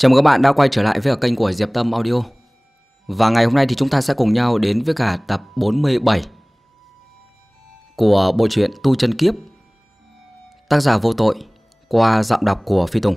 Chào mừng các bạn đã quay trở lại với kênh của Diệp Tâm Audio. Và ngày hôm nay thì chúng ta sẽ cùng nhau đến với cả tập 47 Của bộ truyện Tu Chân Kiếp Tác giả vô tội qua giọng đọc của Phi Tùng.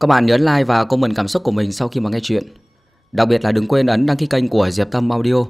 Các bạn nhớ like và comment cảm xúc của mình sau khi mà nghe chuyện. Đặc biệt là đừng quên ấn đăng ký kênh của Diệp Tâm Audio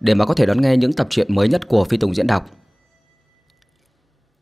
Để mà có thể đón nghe những tập truyện mới nhất của Phi Tùng diễn đọc.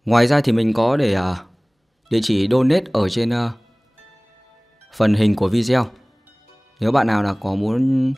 Ngoài ra thì mình có để uh, địa chỉ donate ở trên uh, phần hình của video. Nếu bạn nào là có muốn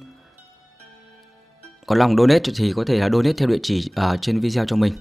có lòng donate thì có thể là donate theo địa chỉ uh, trên video cho mình.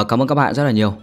Uh, cảm ơn các bạn rất là nhiều.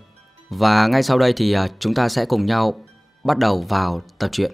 Và ngay sau đây thì uh, chúng ta sẽ cùng nhau bắt đầu vào tập truyện.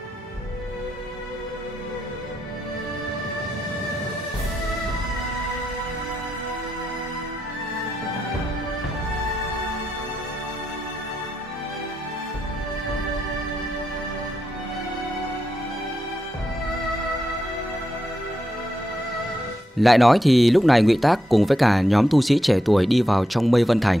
Lại nói thì lúc này Ngụy Tác cùng với cả nhóm tu sĩ trẻ tuổi đi vào trong Mây Vân Thành.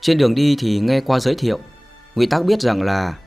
Trên đường đi thì nghe qua giới thiệu, Ngụy Tác biết rằng là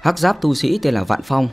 Hắc Giáp tu sĩ tên là Vạn Phong,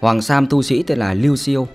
Hoàng Sam tu sĩ tên là Lưu Siêu,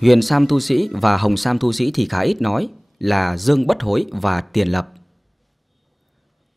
Huyền Sam tu sĩ và Hồng Sam tu sĩ thì khá ít nói là Dương Bất Hối và Tiền Lập.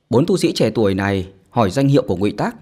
Bốn tu sĩ trẻ tuổi này hỏi danh hiệu của Ngụy Tác,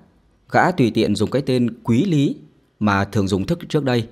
gã tùy tiện dùng cái tên Quý Lý mà thường dùng thức trước đây.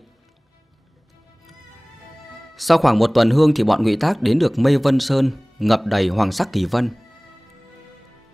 Sau khoảng một tuần hương thì bọn ngụy tác đến được mây vân sơn ngập đầy hoàng sắc kỳ vân.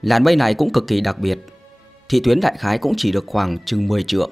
Làn mây này cũng cực kỳ đặc biệt, thị tuyến đại khái cũng chỉ được khoảng chừng 10 trượng.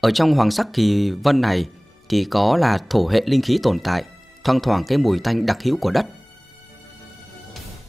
Ở trong hoàng sắc kỳ vân này thì có là thổ hệ linh khí tồn tại, thoang thoảng cái mùi tanh đặc hữu của đất.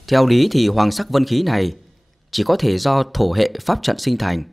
Theo lý thì hoàng sắc vân khí này chỉ có thể do thổ hệ pháp trận sinh thành.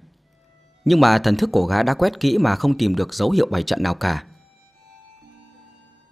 Nhưng mà thần thức của gã đã quét kỹ mà không tìm được dấu hiệu bày trận nào cả.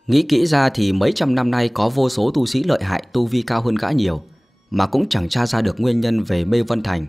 Nghĩ kỹ ra thì mấy trăm năm nay có vô số tu sĩ lợi hại tu vi cao hơn gã nhiều, Mà cũng chẳng tra ra được nguyên nhân về mê vân thành.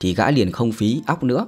Thì gã liền không phí óc nữa.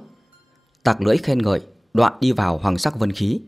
Tặc lưỡi khen ngợi, Đoạn đi vào hoàng sắc vân khí.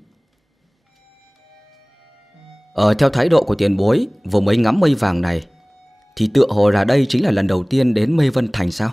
Ở theo thái độ của tiền bối, Vừa mới ngắm mây vàng này, Thì tựa hồ là đây chính là lần đầu tiên đến mê vân thành sao?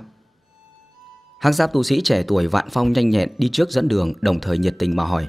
Hắc giáp tu sĩ trẻ tuổi vạn phong nhanh nhẹn đi trước dẫn đường, Đồng thời nhiệt tình mà hỏi.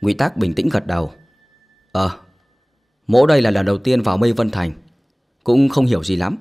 Ngụy Tác bình tĩnh gật đầu. Ờ Mỗ đây là lần đầu tiên vào Mây Vân Thành. Cũng không hiểu gì lắm.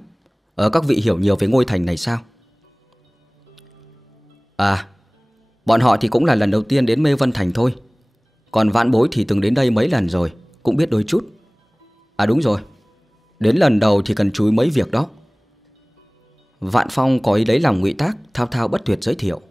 Ờ các vị hiểu nhiều về ngôi thành này sao? À Bọn họ thì cũng là lần đầu tiên đến Mây Vân Thành thôi. Còn vạn bối thì từng đến đây mấy lần rồi, Cũng biết đôi chút. À đúng rồi. Đến lần đầu thì cần chú ý mấy việc đó. Vạn Phong có ý lấy lòng ngụy tác, Thao thao bất tuyệt giới thiệu.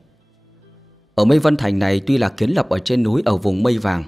Ở Mây Vân Thành này tuy là kiến lập ở trên núi ở vùng Mây Vàng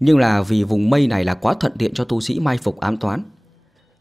nhưng là vì vùng mây này là quá thuận tiện cho tu sĩ mai phục ám toán,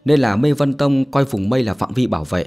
Nên là mê vân tông coi vùng mây là phạm vi bảo vệ.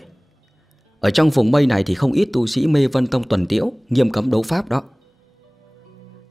Ở trong vùng mây này thì không ít tu sĩ mê vân tông tuần tiễu, Nghiêm cấm đấu pháp đó.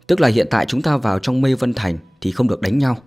Tức là hiện tại chúng ta vào trong mê vân thành Thì không được đánh nhau.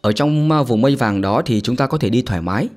Ở trong vùng mây vàng đó thì chúng ta có thể đi thoải mái.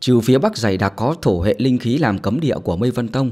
Trừ phía bắc dày đặc có thổ hệ linh khí làm cấm địa của mây vân tông,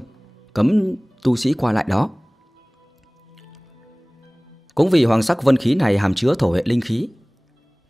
Cấm tu sĩ qua lại đó cũng vì hoàng sắc vân khí này hàm chứa thổ hệ linh khí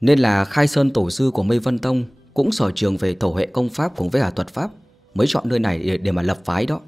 Nên là khai sơn tổ sư của Mây Vân Tông Cũng sở trường về thổ hệ công pháp cùng với hà thuật pháp Mới chọn nơi này để, để mà lập phái đó.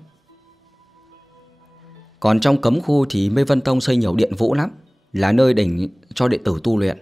Còn trong cấm khu thì Mây Vân Tông xây nhiều điện vũ lắm Là nơi đỉnh cho đệ tử tu luyện.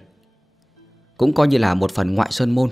Cũng coi như là một phần ngoại sơn môn.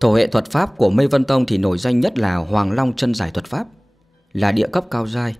Thổ hệ thuật pháp của Mây Vân Tông thì nổi danh nhất là Hoàng Long chân giải thuật pháp Là địa cấp cao giai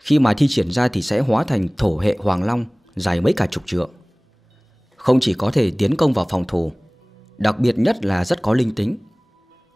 khi mà thi triển ra thì sẽ hóa thành thổ hệ Hoàng Long dài mấy cả chục trượng. Không chỉ có thể tiến công vào phòng thủ, đặc biệt nhất là rất có linh tính.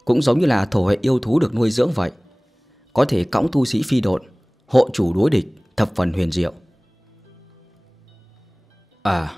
Cũng giống như là thổ hệ yêu thú được nuôi dưỡng vậy. Có thể cõng tu sĩ phi độn, hộ chủ đối địch, thập phần huyền diệu. À,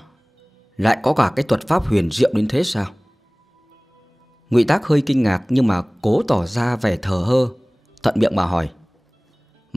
lại có cả cái thuật pháp huyền diệu đến thế sao? Ngụy Tác hơi kinh ngạc nhưng mà cố tỏ ra vẻ thờ hơ, thuận miệng mà hỏi.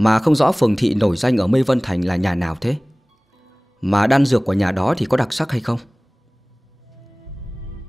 Mà không rõ phường thị nổi danh ở Mây Vân Thành là nhà nào thế? Mà đan dược của nhà đó thì có đặc sắc hay không?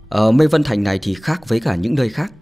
Ở Mây Vân Thành này thì khác với cả những nơi khác.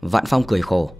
Vạn Phong cười khổ.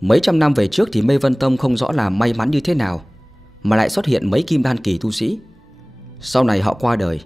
Mấy trăm năm về trước thì Mây Vân Tông không rõ là may mắn như thế nào, Mà lại xuất hiện mấy kim đan kỳ tu sĩ. Sau này họ qua đời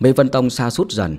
Mê Vân Tông xa sút dần,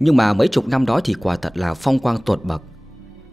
Nhưng mà mấy chục năm đó thì quả thật là phong quang tuột bậc,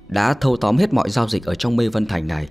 Đã thâu tóm hết mọi giao dịch ở trong Mê Vân Thành này.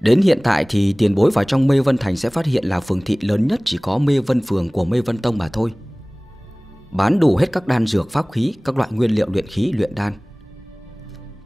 Đến hiện tại thì tiền bối vào trong Mê Vân Thành sẽ phát hiện là phường thị lớn nhất chỉ có Mê Vân Phường của Mê Vân Tông mà thôi. Bán đủ hết các đan dược pháp khí, các loại nguyên liệu luyện khí, luyện đan.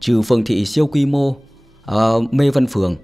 Trừ phường thị siêu quy mô uh, Mê Vân Phường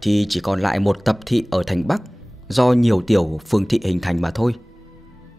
Thì chỉ còn lại một tập thị ở thành Bắc Do nhiều tiểu phường thị hình thành mà thôi.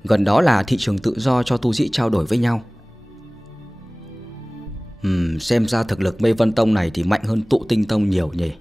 Gần đó là thị trường tự do cho tu sĩ trao đổi với nhau. Ừm, xem ra thực lực Mê Vân Tông này thì mạnh hơn tụ tinh tông nhiều nhỉ?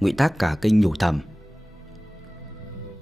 Ngụy tác cả kinh nhủ thầm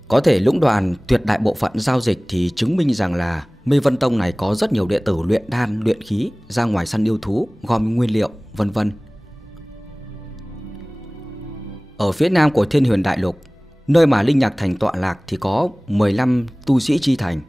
Có thể lũng đoàn tuyệt đại bộ phận giao dịch thì chứng minh rằng là Mê Vân Tông này có rất nhiều đệ tử luyện đan, luyện khí ra ngoài săn yêu thú, gom nguyên liệu, vân vân. Ở phía nam của Thiên Huyền Đại Lục, nơi mà Linh Nhạc Thành tọa lạc thì có 15 tu sĩ chi thành.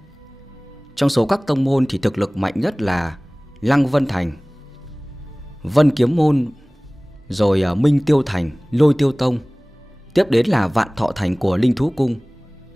Trong số các tông môn thì thực lực mạnh nhất là Lăng Vân Thành, Vân Kiếm Môn, rồi ờ, Minh Tiêu Thành, Lôi Tiêu Tông. Tiếp đến là Vạn Thọ Thành của Linh Thú Cung,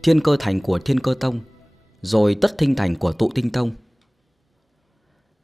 Thiên Cơ Thành của Thiên Cơ Tông, rồi Tất Thinh Thành của Tụ Tinh Tông.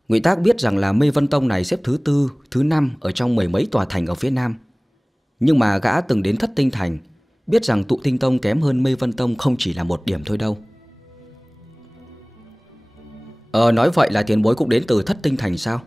Ngụy Tác biết rằng là Mê Vân Tông này xếp thứ tư, thứ năm ở trong mười mấy tòa thành ở phía Nam. Nhưng mà gã từng đến Thất Tinh Thành, biết rằng Tụ Tinh Tông kém hơn Mê Vân Tông không chỉ là một điểm thôi đâu. Ờ nói vậy là tiền bối cũng đến từ Thất Tinh Thành sao?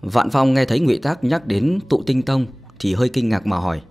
Vạn Phong nghe thấy Ngụy Tác nhắc đến Tụ Tinh Tông thì hơi kinh ngạc mà hỏi.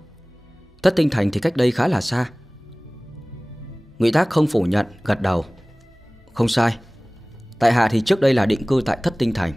Thất Tinh Thành thì cách đây khá là xa. Ngụy Tác không phủ nhận, gật đầu. Không sai, Tại hạ thì trước đây là định cư tại Thất Tinh Thành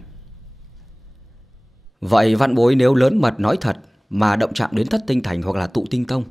Vậy văn bối nếu lớn mật nói thật Mà động chạm đến Thất Tinh Thành hoặc là Tụ Tinh Tông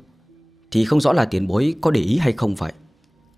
Thì không rõ là tiền bối có để ý hay không vậy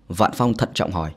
Vạn Phong thận trọng hỏi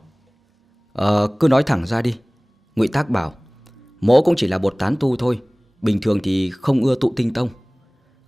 Ờ cứ nói thẳng ra đi ngụy Tác bảo Mỗ cũng chỉ là bột tán tu thôi Bình thường thì không ưa Tụ Tinh Tông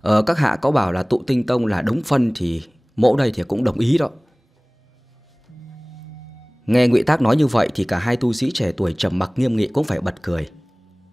Ờ các hạ có bảo là Tụ Tinh Tông là đống phân Thì mẫu đây thì cũng đồng ý đó Nghe Ngụy Tác nói như vậy thì cả hai tu sĩ trẻ tuổi trầm mặc nghiêm nghị cũng phải bật cười.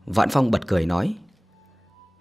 Vạn Phong bật cười nói: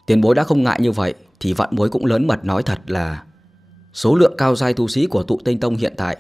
"Tiền bối đã không ngại như vậy thì vạn bối cũng lớn mật nói thật là số lượng cao giai tu sĩ của tụ Tinh Tông hiện tại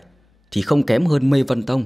thì không kém hơn Mây Vân Tông,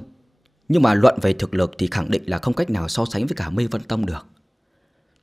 nhưng mà luận về thực lực thì khẳng định là không cách nào so sánh với cả Mây Vân Tông được.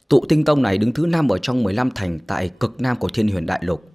Tụ Tinh Tông này đứng thứ năm ở trong 15 thành tại cực nam của Thiên Huyền Đại Lục.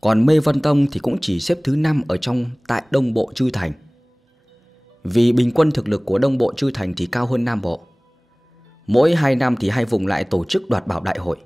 Còn Mê Vân Tông thì cũng chỉ xếp thứ năm ở trong tại Đông Bộ Chư Thành. Vì bình quân thực lực của Đông Bộ Chư Thành thì cao hơn Nam Bộ Mỗi 2 năm thì hai vùng lại tổ chức đoạt bảo đại hội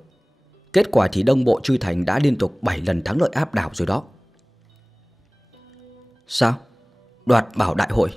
Kết quả thì Đông Bộ Chư Thành đã liên tục 7 lần thắng lợi áp đảo rồi đó Sao? Đoạt bảo đại hội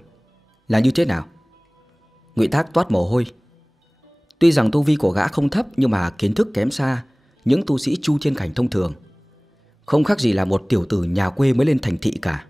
Là như thế nào? Ngụy Thác toát mồ hôi Tuy rằng tu vi của gã không thấp Nhưng mà kiến thức kém xa Những tu sĩ chu thiên cảnh thông thường. Không khác gì là một tiểu tử nhà quê mới lên thành thị cả.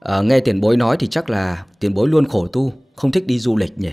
À, Nghe tiền bối nói thì chắc là tiền bối luôn khổ tu Không thích đi du lịch nhỉ?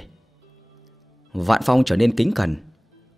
Vạn Phong trở nên kính cẩn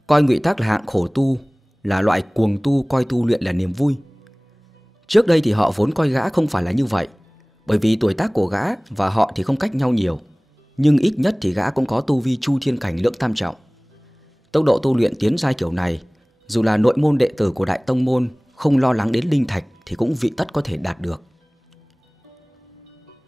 Coi ngụy tác là hạng khổ tu Là loại cuồng tu coi tu luyện là niềm vui. Trước đây thì họ vốn coi gã không phải là như vậy Bởi vì tuổi tác của gã và họ thì không cách nhau nhiều. Nhưng ít nhất thì gã cũng có tu vi chu thiên cảnh lượng tam trọng Tốc độ tu luyện tiến giai kiểu này Dù là nội môn đệ tử của Đại Tông Môn Không lo lắng đến linh thạch Thì cũng vị tất có thể đạt được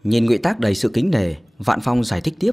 Nhìn Ngụy Tác đầy sự kính nể, Vạn Phong giải thích tiếp.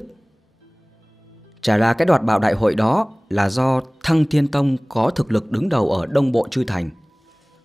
Chả là cái đoạt bảo đại hội đó là do Thăng Thiên Tông có thực lực đứng đầu ở Đông Bộ Chư Thành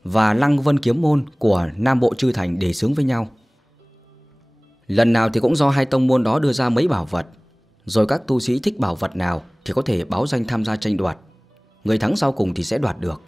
và Lăng Vân Kiếm Môn của Nam Bộ Chư Thành để xướng với nhau. Lần nào thì cũng do hai tông môn đó đưa ra mấy bảo vật, rồi các tu sĩ thích bảo vật nào thì có thể báo danh tham gia tranh đoạt. Người thắng sau cùng thì sẽ đoạt được.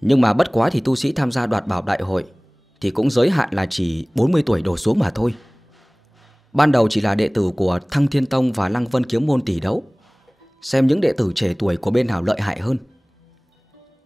Nhưng mà bất quá thì tu sĩ tham gia đoạt bảo đại hội thì cũng giới hạn là chỉ 40 tuổi đổ xuống mà thôi. Ban đầu chỉ là đệ tử của Thăng Thiên Tông và Lăng Vân Kiếm Môn tỷ đấu, xem những đệ tử trẻ tuổi của bên nào lợi hại hơn.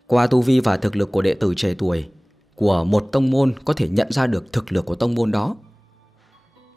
Qua tu vi và thực lực của đệ tử trẻ tuổi của một tông môn có thể nhận ra được thực lực của tông môn đó.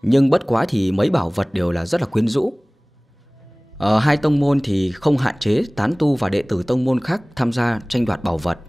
Nhưng bất quá thì mấy bảo vật đều là rất là quyến rũ. Ở hai tông môn thì không hạn chế tán tu và đệ tử tông môn khác tham gia tranh đoạt bảo vật.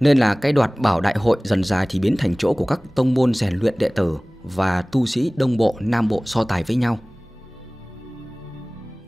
Nên là cái đoạt bảo đại hội dần dài thì biến thành chỗ của các tông môn rèn luyện đệ tử và tu sĩ Đông Bộ, Nam Bộ so tài với nhau.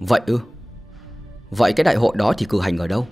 Vậy ư? Vậy cái đại hội đó thì cử hành ở đâu?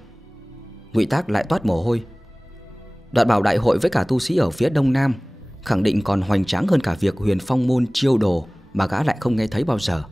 Ngụy Tác lại toát mồ hôi Đoạt bảo đại hội với cả tu sĩ ở phía đông nam Khẳng định còn hoành tráng hơn cả việc huyền phong môn chiêu đồ Mà gã lại không nghe thấy bao giờ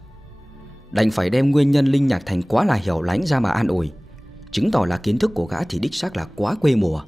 Đành phải đem nguyên nhân Linh Nhạc Thành quá là hiểu lánh ra mà an ủi Chứng tỏ là kiến thức của gã thì đích xác là quá quê mùa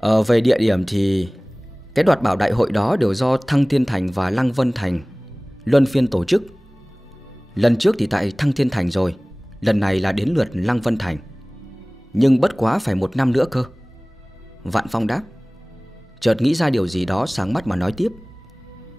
Ờ, về địa điểm thì cái đoạt bảo đại hội đó đều do Thăng Thiên Thành và Lăng Vân Thành luân phiên tổ chức. Lần trước thì tại Thăng Thiên Thành rồi, lần này là đến lượt Lăng Vân Thành. Nhưng bất quá phải một năm nữa cơ. Vạn Phong đáp. Chợt nghĩ ra điều gì đó sáng mắt mà nói tiếp.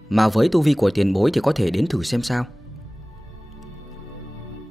Mà với tu vi của tiền bối thì có thể đến thử xem sao.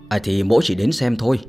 À thì mỗi chỉ đến xem thôi.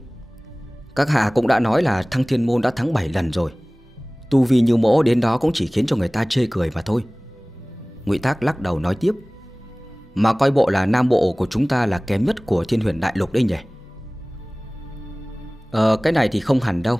Các hạ cũng đã nói là Thăng Thiên Môn đã thắng 7 lần rồi. Tu vi như mỗ đến đó cũng chỉ khiến cho người ta chê cười mà thôi Ngụy Tác lắc đầu nói tiếp Mà coi bộ là nam bộ của chúng ta là kém nhất của thiên huyền đại lục đấy nhỉ Ờ cái này thì không hẳn đâu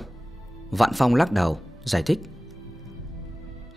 Vạn Phong lắc đầu, giải thích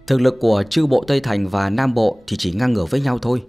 Thực lực của chư bộ Tây Thành và Nam Bộ thì chỉ ngang ngửa với nhau thôi.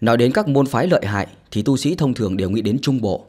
Nói đến các môn phái lợi hại thì tu sĩ thông thường đều nghĩ đến Trung Bộ,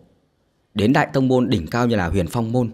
Đến đại tông môn đỉnh cao như là huyền phong môn.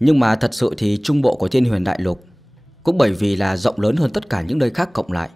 Nhưng mà thật sự thì trung bộ của thiên huyền đại lục Cũng bởi vì là rộng lớn hơn tất cả những nơi khác cộng lại,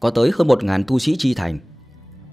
Có tới hơn một ngàn tu sĩ chi thành,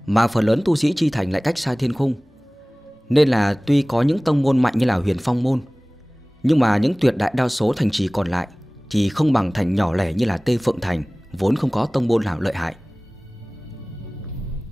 Mà phần lớn tu sĩ chi thành lại cách xa thiên khung, Nên là tuy có những tông môn mạnh như là huyền phong môn nhưng mà những tuyệt đại đa số thành trì còn lại Thì không bằng thành nhỏ lẻ như là Tê Phượng Thành, Vốn không có tông môn nào lợi hại.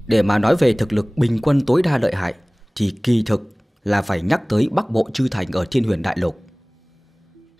Để mà nói về thực lực bình quân tối đa lợi hại Thì kỳ thực là phải nhắc tới Bắc Bộ Chư Thành ở Thiên Huyền Đại Lục.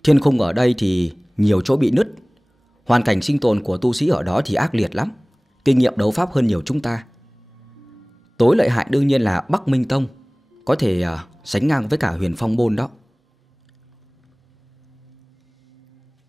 Thiên khung ở đây thì nhiều chỗ bị nứt, Hoàn cảnh sinh tồn của tu sĩ ở đó thì ác liệt lắm, Kinh nghiệm đấu pháp hơn nhiều chúng ta. Tối lợi hại đương nhiên là Bắc Minh Tông, Có thể à, sánh ngang với cả huyền phong môn đó.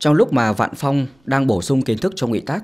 Trong lúc mà Vạn Phong đang bổ sung kiến thức cho ngụy tác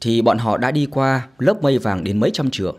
Thì bọn họ đã đi qua lớp mây vàng đến mấy trăm trượng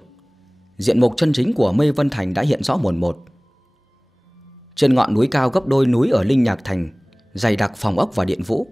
Diện mục chân chính của mây Vân Thành đã hiện rõ mồn một Trên ngọn núi cao gấp đôi núi ở Linh Nhạc Thành dày đặc phòng ốc và điện vũ.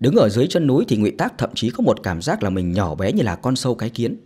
Đứng ở dưới chân núi thì Ngụy Tác thậm chí có một cảm giác là mình nhỏ bé như là con sâu cái kiến.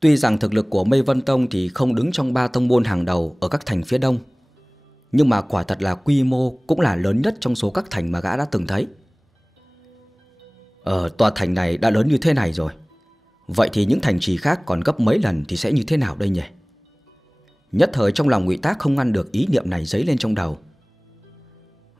Tuy rằng thực lực của Mây Vân Tông thì không đứng trong ba tông môn hàng đầu ở các thành phía đông, nhưng mà quả thật là quy mô cũng là lớn nhất trong số các thành mà gã đã từng thấy. Ở tòa thành này đã lớn như thế này rồi. Vậy thì những thành trì khác còn gấp mấy lần thì sẽ như thế nào đây nhỉ? Nhất thời trong lòng Ngụy Tác không ngăn được ý niệm này dấy lên trong đầu.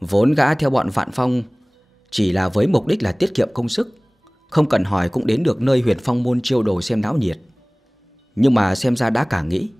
Vốn gã theo bọn Vạn Phong Chỉ là với mục đích là tiết kiệm công sức, Không cần hỏi cũng đến được nơi huyền phong môn chiêu đồ xem náo nhiệt Nhưng mà xem ra đã cả nghĩ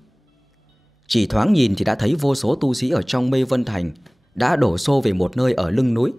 chỉ thoáng nhìn thì đã thấy vô số tu sĩ ở trong mê vân thành Đã đổ xô về một nơi ở lưng núi.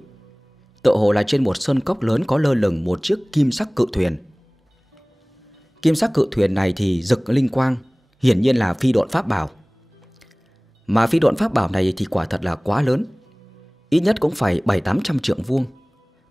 Tự hồ là trên một sơn cốc lớn có lơ lửng một chiếc kim sắc cự thuyền. Kim sắc cự thuyền này thì rực linh quang, Hiển nhiên là phi độn pháp bảo. Mà phi độn pháp bảo này thì quả thật là quá lớn, Ít nhất cũng phải 7-800 trượng vuông.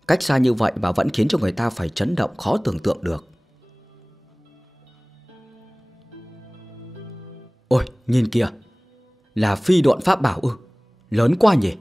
Cách xa như vậy mà vẫn khiến cho người ta phải chấn động khó tưởng tượng được. Ôi, nhìn kìa. Là phi độn pháp bảo ư? Lớn quá nhỉ?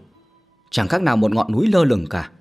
Chẳng khác nào một ngọn núi lơ lửng cả.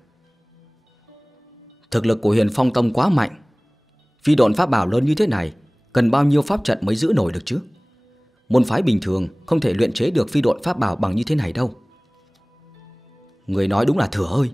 Thực lực của huyền phong tông quá mạnh. Phi độn pháp bảo lớn như thế này, Cần bao nhiêu pháp trận mới giữ nổi được chứ? Môn phái bình thường Không thể luyện chế được phi độn pháp bảo bằng như thế này đâu. Người nói đúng là thừa ơi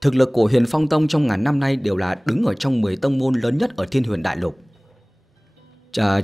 Thực lực của huyền phong tông trong ngàn năm nay đều là đứng ở trong 10 tông môn lớn nhất ở thiên huyền đại lục.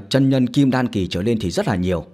Chân nhân kim đan kỳ trở lên thì rất là nhiều.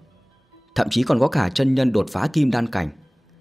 Thậm chí còn có cả chân nhân đột phá kim đan cảnh,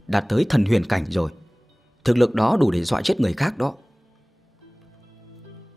Đạt tới thần huyền cảnh rồi. Thực lực đó đủ để dọa chết người khác đó.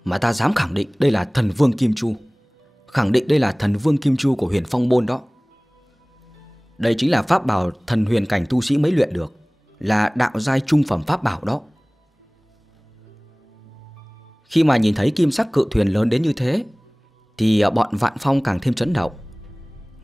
Mà ta dám khẳng định đây là thần vương Kim Chu. Khẳng định đây là thần vương Kim Chu của huyền phong môn đó. Đây chính là pháp bảo thần huyền cảnh tu sĩ mới luyện được, là đạo giai trung phẩm pháp bảo đó. Khi mà nhìn thấy kim sắc cự thuyền lớn đến như thế thì à, bọn Vạn Phong càng thêm chấn động.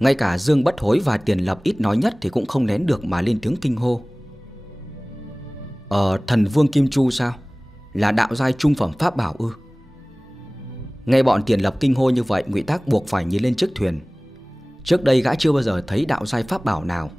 Ngay cả Dương Bất Hối và Tiền Lập ít nói nhất Thì cũng không nén được mà lên tiếng kinh hô. Ờ thần Vương Kim Chu sao? Là đạo giai trung phẩm pháp bảo ư? Nghe bọn Tiền Lập kinh hô như vậy, ngụy Tác buộc phải nhìn lên chiếc thuyền. Trước đây gã chưa bao giờ thấy đạo giai pháp bảo nào.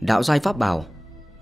Đạo giai pháp bảo,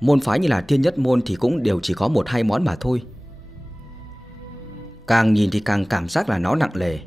Môn phái như là thiên nhất môn thì cũng đều chỉ có một hai món mà thôi. Càng nhìn thì càng cảm giác là nó nặng lề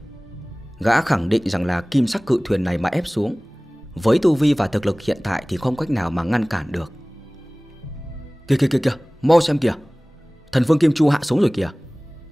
Gã khẳng định rằng là kim sắc cự thuyền này mà ép xuống, Với tu vi và thực lực hiện tại thì không cách nào mà ngăn cản được. Kìa kìa kìa kìa, Mau xem kìa. Thần Vương Kim Chu hạ xuống rồi kìa.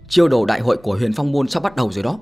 Chiêu đồ đại hội của huyền phong môn sắp bắt đầu rồi đó.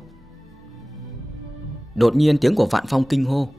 Đột nhiên tiếng của vạn phong kinh hô.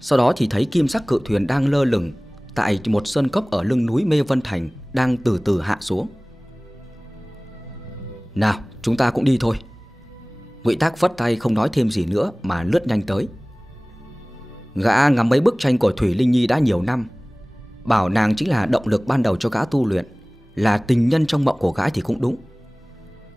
Sau đó thì thấy kim sắc cự thuyền đang lơ lửng Tại một sơn cốc ở lưng núi Mê Vân Thành Đang từ từ hạ xuống. Nào, chúng ta cũng đi thôi. Ngụy Tác phất tay không nói thêm gì nữa Mà lướt nhanh tới. Gã ngắm mấy bức tranh của Thủy Linh Nhi đã nhiều năm, Bảo nàng chính là động lực ban đầu cho gã tu luyện, Là tình nhân trong mộng của gã thì cũng đúng.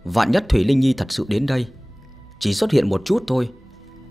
Vạn nhất Thủy Linh Nhi thật sự đến đây, Chỉ xuất hiện một chút thôi,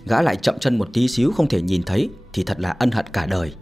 Gã lại chậm chân một tí xíu không thể nhìn thấy Thì thật là ân hận cả đời.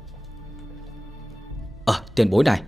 Ờ tiền bối này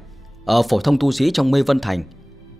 Ở phổ thông tu sĩ trong mê vân thành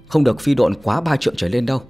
Không được phi độn quá ba trượng trở lên đâu.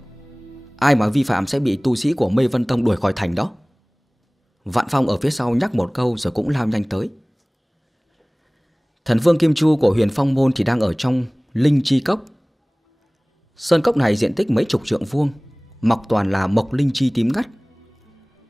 Ai mà vi phạm sẽ bị tu sĩ của mê vân tông đuổi khỏi thành đó. Vạn Phong ở phía sau nhắc một câu rồi cũng lao nhanh tới. Thần vương Kim Chu của huyền phong môn thì đang ở trong Linh Chi Cốc. Sơn cốc này diện tích mấy chục trượng vuông, Mọc toàn là mộc linh chi tím ngắt.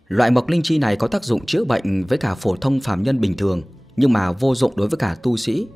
Loại mộc linh chi này có tác dụng chữa bệnh với cả phổ thông phàm nhân bình thường, Nhưng mà vô dụng đối với cả tu sĩ,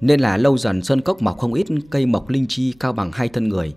Nên là lâu dần sơn cốc mọc không ít cây mộc linh chi cao bằng hai thân người.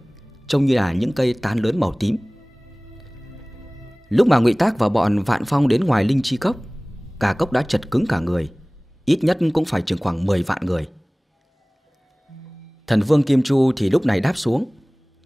Trông như là những cây tán lớn màu tím. Lúc mà ngụy Tác và bọn Vạn Phong đến ngoài linh chi cốc, Cả cốc đã chật cứng cả người, Ít nhất cũng phải chừng khoảng 10 vạn người. Thần vương Kim Chu thì lúc này đáp xuống,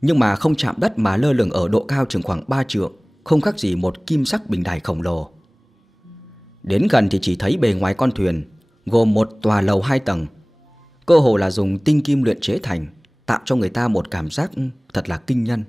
Nhưng mà không chạm đất mà lơ lửng ở độ cao chừng khoảng 3 trượng, Không khác gì một kim sắc bình đài khổng lồ. Đến gần thì chỉ thấy bề ngoài con thuyền Gồm một tòa lầu hai tầng, Cơ hồ là dùng tinh kim luyện chế thành. Tạo cho người ta một cảm giác ừ, thật là kinh nhân.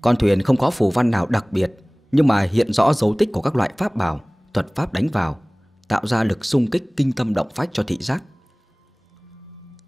Con thuyền không có phù văn nào đặc biệt, Nhưng mà hiện rõ dấu tích của các loại pháp bảo, Thuật pháp đánh vào, Tạo ra lực xung kích kinh tâm động phách cho thị giác.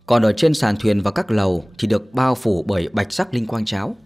Còn ở trên sàn thuyền và các lầu Thì được bao phủ bởi bạch sắc linh quang cháo.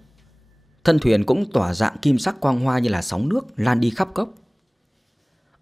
Thân thuyền cũng tỏa dạng kim sắc quang hoa như là sóng nước lan đi khắp cốc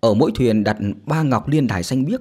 Ở mỗi thuyền đặt ba ngọc liên đài xanh biếc.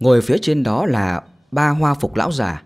Ngồi phía trên đó là ba hoa phục lão già.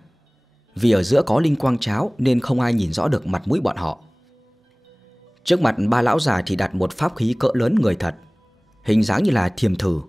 Vì ở giữa có linh quang cháo nên không ai nhìn rõ được mặt mũi bọn họ. Trước mặt ba lão già thì đặt một pháp khí cỡ lớn người thật Hình dáng như là thiềm thử.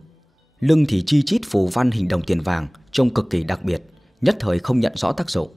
Lưng thì chi chít phù văn hình đồng tiền vàng Trông cực kỳ đặc biệt Nhất thời không nhận rõ tác dụng.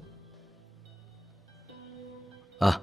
À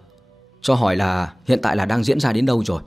Cho hỏi là hiện tại là đang diễn ra đến đâu rồi?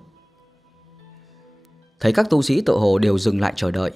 Thấy các tu sĩ tự hồ đều dừng lại chờ đợi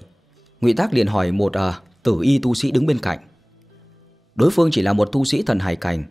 ngụy Tác liền hỏi một à, tử y tu sĩ đứng bên cạnh. Đối phương chỉ là một tu sĩ thần hải cảnh.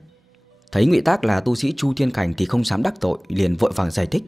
Thấy ngụy Tác là tu sĩ Chu Thiên Cảnh Thì không dám đắc tội Liền vội vàng giải thích.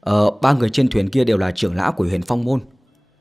Ờ, ba người trên thuyền kia đều là trưởng lão của huyền phong môn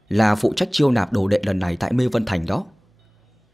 Là phụ trách chiêu nạp đồ đệ lần này tại Mê Vân Thành đó.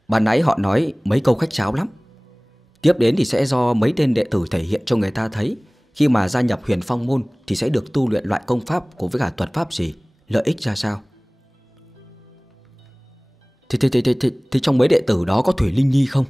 Ban nãy họ nói mấy câu khách cháo lắm. Tiếp đến thì sẽ do mấy tên đệ tử thể hiện cho người ta thấy. Khi mà gia nhập huyền phong môn Thì sẽ được tu luyện loại công pháp của với cả thuật pháp gì Lợi ích ra sao? Thì, thì, thì, thì, thì, thế trong mấy đệ tử đó có Thủy Linh Nhi không?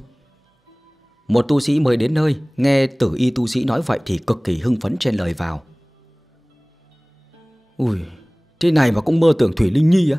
Một tu sĩ mới đến nơi Nghe tử y tu sĩ nói vậy thì cực kỳ hưng phấn trên lời vào Ui, thế này mà cũng mơ tưởng Thủy Linh Nhi á?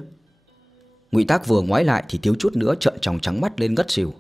Ngụy Tác vừa ngoái lại thì thiếu chút nữa trợn tròng trắng mắt lên ngất xỉu.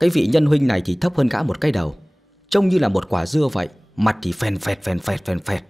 Cái vị nhân huynh này thì thấp hơn gã một cái đầu, trông như là một quả dưa vậy, mặt thì phèn phẹt phèn phẹt phèn phẹt.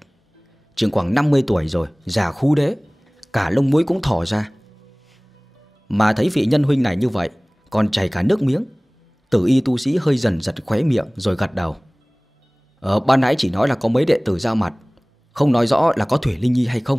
Trường khoảng 50 tuổi rồi, già khu đế, cả lông mũi cũng thỏ ra. Mà thấy vị nhân huynh này như vậy, còn chảy cả nước miếng. Tử y tu sĩ hơi dần giật khóe miệng rồi gật đầu. Ờ, ban nãy chỉ nói là có mấy đệ tử ra mặt, không nói rõ là có Thủy Linh Nhi hay không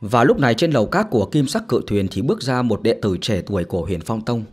Và lúc này trên lầu cát của kim sắc cự thuyền Thì bước ra một đệ tử trẻ tuổi của huyền phong tông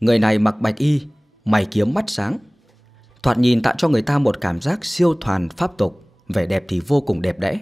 Người này mặc bạch y Mày kiếm mắt sáng Thoạt nhìn tạo cho người ta một cảm giác siêu thoàn pháp tục Vẻ đẹp thì vô cùng đẹp đẽ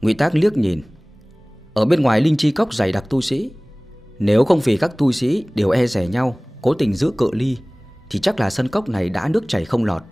Ngụy Tác liếc nhìn ở bên ngoài linh chi cốc dày đặc tu sĩ. Nếu không vì các tu sĩ đều e rẻ nhau Cố tình giữ cự ly Thì chắc là sân cốc này đã nước chảy không lọt.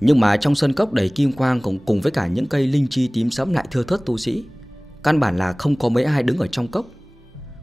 Nhưng mà trong sân cốc đầy kim quang cùng, cùng với cả những cây linh chi tím sẫm lại thưa thớt tu sĩ Căn bản là không có mấy ai đứng ở trong cốc.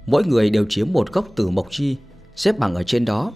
Mỗi người đều chiếm một cốc từ mộc chi Xếp bằng ở trên đó.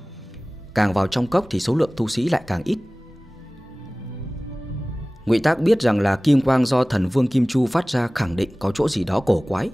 Càng vào trong cốc thì số lượng tu sĩ lại càng ít. Ngụy Tác biết rằng là kim quang do thần vương Kim Chu phát ra khẳng định có chỗ gì đó cổ quái,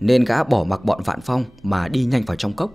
Nên gã bỏ mặc bọn vạn phong mà đi nhanh vào trong cốc.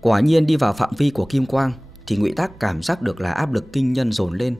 Quả nhiên đi vào phạm vi của kim quang thì Ngụy Tác cảm giác được là áp lực kinh nhân dồn lên.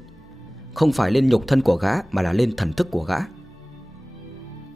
Không phải lên nhục thân của gã mà là lên thần thức của gã.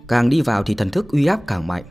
Càng đi vào thì thần thức uy áp càng mạnh.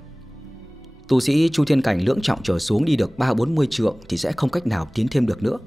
Tu sĩ Chu Thiên Cảnh lưỡng trọng trở xuống đi được 3-40 trượng thì sẽ không cách nào tiến thêm được nữa.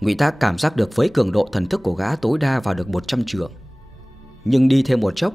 Ngụy Tác cảm giác được với cường độ thần thức của gã tối đa vào được 100 trượng Nhưng đi thêm một chốc,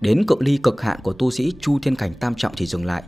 Đến cự ly cực hạn của tu sĩ Chu Thiên Cảnh tam trọng thì dừng lại,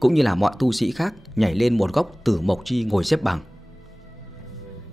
Cũng như là mọi tu sĩ khác nhảy lên một góc tử mộc chi ngồi xếp bằng.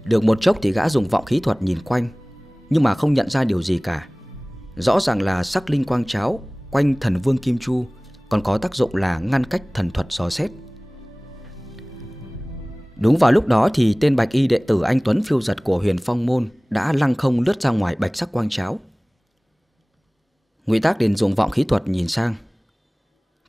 Được một chốc thì gã dùng vọng khí thuật nhìn quanh, Nhưng mà không nhận ra điều gì cả. Rõ ràng là sắc linh quang cháo quanh thần vương Kim Chu còn có tác dụng là ngăn cách thần thuật gió xét. Đúng vào lúc đó thì tên bạch y đệ tử anh Tuấn phiêu giật của huyền phong môn đã lăng không lướt ra ngoài bạch sắc quang cháo. Ngụy Tác liền dùng vọng khí thuật nhìn sang.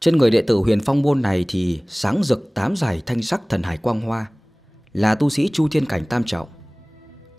Trên người đệ tử huyền phong môn này thì sáng rực tám giải thanh sắc thần hải quang hoa, là tu sĩ chu thiên cảnh tam trọng.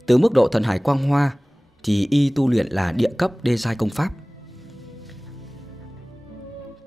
Từ mức độ thần hải quang hoa thì y tu luyện là địa cấp đê giai công pháp.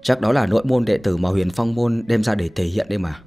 Chắc đó là nội môn đệ tử mà huyền phong môn đem ra để thể hiện đây mà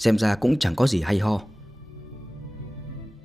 Xem ra cũng chẳng có gì hay ho.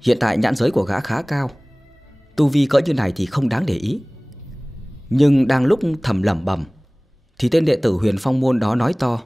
Hiện tại nhãn giới của gã khá cao. Tu vi cỡ như này thì không đáng để ý. Nhưng đang lúc thầm lẩm bẩm, Thì tên đệ tử huyền phong môn đó nói to.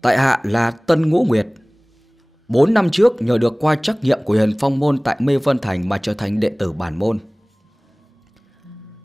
Tại hạ là Tân Ngũ Nguyệt. Bốn năm trước nhờ được qua trắc nghiệm của huyền phong môn tại Mê Vân Thành mà trở thành đệ tử bản môn.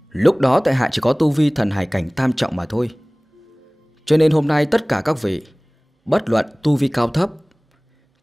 Lúc đó tại hạ chỉ có tu vi thần hải cảnh tam trọng mà thôi. Cho nên hôm nay tất cả các vị Bất luận tu vi cao thấp,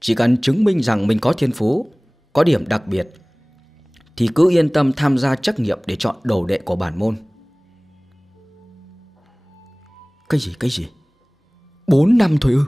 Chỉ cần chứng minh rằng mình có thiên phú, Có điểm đặc biệt, Thì cứ yên tâm tham gia trắc nghiệm Để chọn đầu đệ của bản môn. Cái gì cái gì? Bốn năm thôi ư?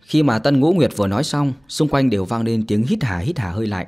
Khi mà Tân Ngũ Nguyệt vừa nói xong, Xung quanh đều vang lên tiếng hít hà hít hà hơi lạnh.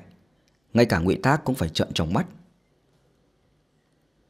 Ngay cả ngụy Tác cũng phải trợn tròng mắt.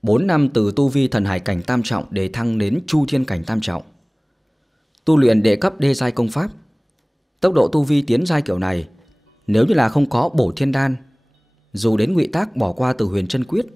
4 năm từ tu vi thần hải cảnh tam trọng để thăng đến chu thiên cảnh tam trọng. Tu luyện đệ cấp đê giai công pháp. Tốc độ tu vi tiến giai kiểu này, nếu như là không có bổ thiên đan, dù đến ngụy tác bỏ qua từ huyền chân quyết,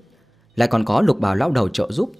lại còn có lục bào lão đầu trợ giúp,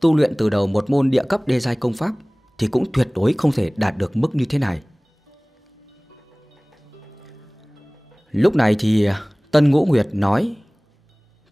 tu luyện từ đầu một môn địa cấp đê giai công pháp thì cũng tuyệt đối không thể đạt được mức như thế này. Lúc này thì Tân Ngũ Nguyệt nói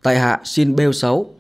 Tại hạ xin bêu xấu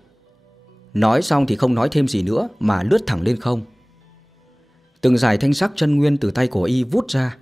Nói xong thì không nói thêm gì nữa mà lướt thẳng lên không. Từng giải thanh sắc chân nguyên từ tay của y vút ra.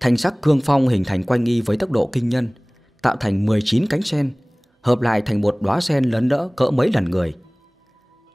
Thanh sắc cương phong hình thành quanh y với tốc độ kinh nhân, tạo thành 19 cánh sen, hợp lại thành một đóa sen lớn đỡ cỡ mấy lần người.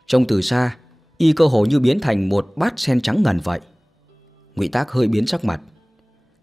Trông từ xa, y cơ hồ như biến thành một bát sen trắng ngần vậy. Ngụy Tác hơi biến sắc mặt.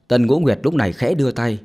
Tần Ngũ Nguyệt lúc này khẽ đưa tay,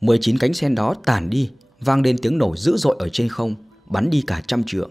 19 cánh sen đó tản đi, vang lên tiếng nổ dữ dội ở trên không, bắn đi cả trăm trượng.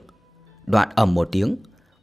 Đoạn ầm một tiếng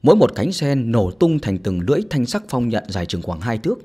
Mỗi một cánh sen nổ tung thành từng lưỡi thanh sắc phong nhận dài chừng khoảng hai thước.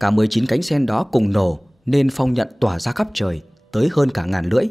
Cả 19 cánh sen đó cùng nổ Nên phong nhận tỏa ra khắp trời, Tới hơn cả ngàn lưỡi.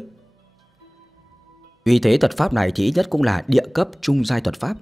Uy thế thuật pháp này thì ít nhất cũng là địa cấp trung giai thuật pháp.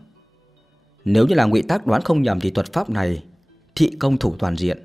Nếu như là ngụy tác đoán không nhầm thì thuật pháp này Thị công thủ toàn diện.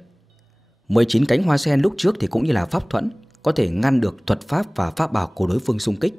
19 cánh hoa sen lúc trước thì cũng như là pháp thuẫn Có thể ngăn được thuật pháp và pháp bảo của đối phương xung kích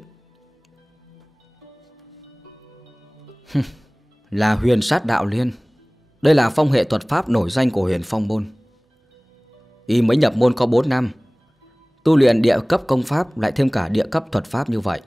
là huyền sát đạo liên. Đây là phong hệ thuật pháp nổi danh của huyền phong môn. Y mới nhập môn có 4 năm, Tu luyện địa cấp công pháp lại thêm cả địa cấp thuật pháp như vậy.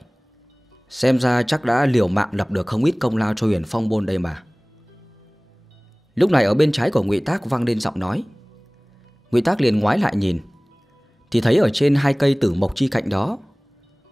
Xem ra chắc đã liều mạng lập được không ít công lao cho huyền phong môn đây mà. Lúc này ở bên trái của ngụy Tác vang lên giọng nói. Ngụy Tác liền ngoái lại nhìn, Thì thấy ở trên hai cây tử mộc chi cạnh đó,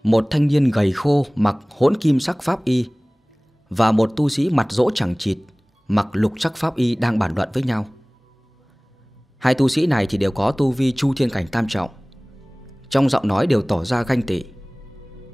Một thanh niên gầy khô mặc hỗn kim sắc pháp y và một tu sĩ mặt rỗ chẳng chịt mặc lục sắc pháp y đang bàn luận với nhau. Hai tu sĩ này thì đều có tu vi chu thiên cảnh tam trọng. Trong giọng nói đều tỏ ra ganh tị.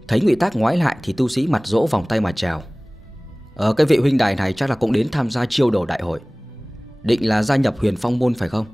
Thấy Ngụy Tác ngoái lại thì tu sĩ mặt rỗ vòng tay mà chào. Ở cái vị huynh đài này chắc là cũng đến tham gia chiêu đồ đại hội. Định là gia nhập huyền phong môn phải không?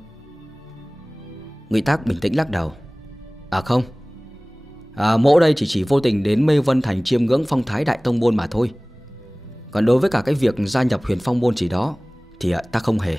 Ngụy Tác bình tĩnh lắc đầu. À không. À, mỗ đây chỉ chỉ vô tình đến Mê Vân Thành chiêm ngưỡng phong thái đại tông môn mà thôi. Còn đối với cả cái việc gia nhập huyền phong môn gì đó, Thì à, ta không hề.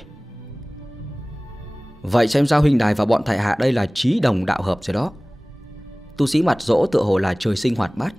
Vậy xem ra huynh đài và bọn thại hạ đây là trí đồng đạo hợp rồi đó. Tu sĩ mặt rỗ tựa hồ là trời sinh hoạt bát.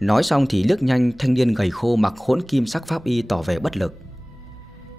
Nói xong thì liếc nhanh thanh niên gầy khô mặc hỗn kim sắc pháp y tỏ vẻ bất lực.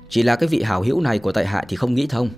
Chỉ là cái vị hảo hữu này của tại hạ thì không nghĩ thông.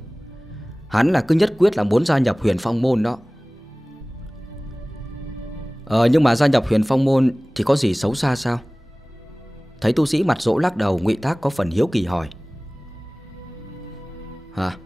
Hắn là cứ nhất quyết là muốn gia nhập huyền phong môn đó. Ờ nhưng mà gia nhập huyền phong môn thì có gì xấu xa sao? Thấy tu sĩ mặt rỗ lắc đầu, ngụy Tác có phần hiếu kỳ hỏi. Hả?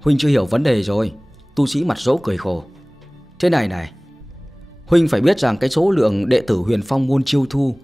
Huynh chưa hiểu vấn đề rồi. Tu sĩ mặt rỗ cười khổ. Thế này này. Huynh phải biết rằng cái số lượng đệ tử huyền phong môn chiêu thu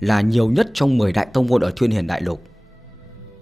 Là nhiều nhất trong 10 đại tông môn ở Thuyên Hiền Đại Lục.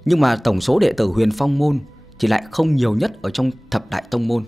Nhưng mà tổng số đệ tử huyền phong môn Thì lại không nhiều nhất ở trong thập đại tông môn.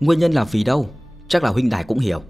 Nguyên nhân là vì đâu? Chắc là huynh đài cũng hiểu.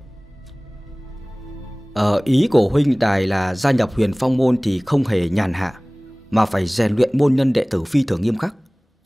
Ờ, ý của huynh đài là gia nhập huyền phong môn thì không hề nhàn hạ Mà phải rèn luyện môn nhân đệ tử phi thường nghiêm khắc.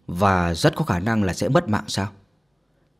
Và rất có khả năng là sẽ mất mạng sao?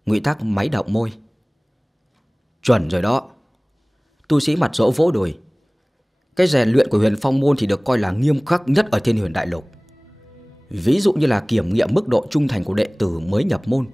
Ngụy Tắc máy động môi. Chuẩn rồi đó. Tu sĩ mặt rỗ vỗ đùi. Cái rèn luyện của huyền phong môn thì được coi là nghiêm khắc nhất ở thiên huyền đại lục. Ví dụ như là kiểm nghiệm mức độ trung thành của đệ tử mới nhập môn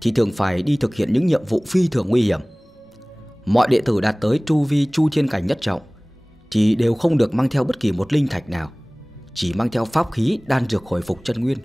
Thì thường phải đi thực hiện những nhiệm vụ phi thường nguy hiểm. Mọi đệ tử đạt tới chu vi chu thiên cảnh nhất trọng, Thì đều không được mang theo bất kỳ một linh thạch nào, Chỉ mang theo pháp khí đan dược hồi phục chân nguyên,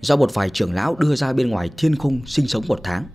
Do một vài trưởng lão đưa ra bên ngoài thiên khung sinh sống một tháng.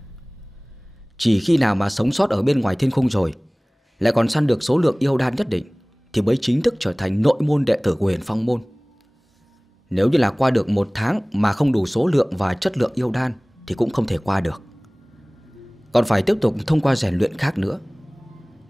Chỉ khi nào mà sống sót ở bên ngoài thiên khung rồi, Lại còn săn được số lượng yêu đan nhất định, Thì mới chính thức trở thành nội môn đệ tử của huyền phong môn. Nếu như là qua được một tháng mà không đủ số lượng và chất lượng yêu đan, Thì cũng không thể qua được. Còn phải tiếp tục thông qua rèn luyện khác nữa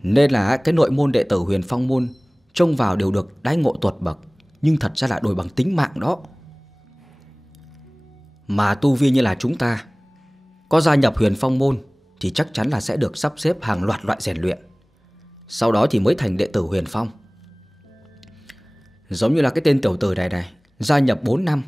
nên là cái nội môn đệ tử huyền phong môn Trông vào đều được đái ngộ tuột bậc, Nhưng thật ra là đổi bằng tính mạng đó. Mà tu vi như là chúng ta, Có gia nhập huyền phong môn Thì chắc chắn là sẽ được sắp xếp hàng loạt loại rèn luyện. Sau đó thì mới thành đệ tử huyền phong. Giống như là cái tên tiểu tử này này, Gia nhập 4 năm,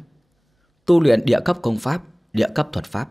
Tu luyện địa cấp công pháp, Địa cấp thuật pháp,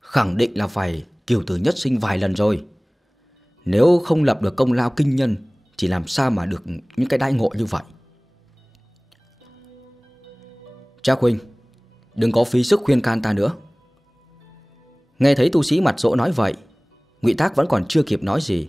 Khẳng định là phải kiều tử nhất sinh vài lần rồi nếu không lập được công lao kinh nhân, Thì làm sao mà được những cái đại ngộ như vậy? Cha huynh Đừng có phí sức khuyên can ta nữa. Nghe thấy tu sĩ mặt rỗ nói vậy, ngụy Tác vẫn còn chưa kịp nói gì,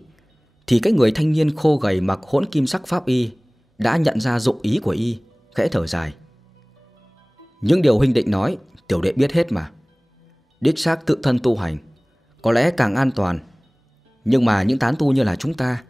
Thì cái người thanh niên khô gầy mặc hỗn kim sắc pháp y Đã nhận ra dụng ý của y, Khẽ thở dài. Những điều huynh định nói, Tiểu đệ biết hết mà. Đích xác tự thân tu hành, Có lẽ càng an toàn nhưng mà những tán tu như là chúng ta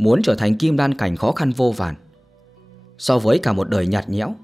Muốn trở thành kim đan cảnh khó khăn vô vàn. So với cả một đời nhạt nhẽo,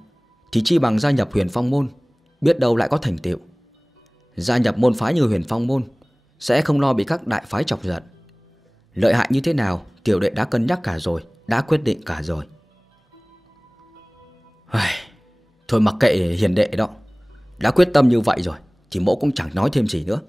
Thì chi bằng gia nhập huyền phong môn, Biết đâu lại có thành tựu. Gia nhập môn phái như huyền phong môn Sẽ không lo bị các đại phái chọc giận. Lợi hại như thế nào, Tiểu đệ đã cân nhắc cả rồi, Đã quyết định cả rồi. Thôi mặc kệ hiền đệ đó. Đã quyết tâm như vậy rồi, Thì mẫu cũng chẳng nói thêm gì nữa.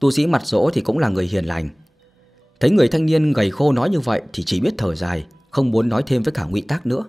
Tu sĩ mặt rỗ thì cũng là người hiền lành Thấy người thanh niên gầy khô nói như vậy Thì chỉ biết thở dài Không muốn nói thêm với cả ngụy tác nữa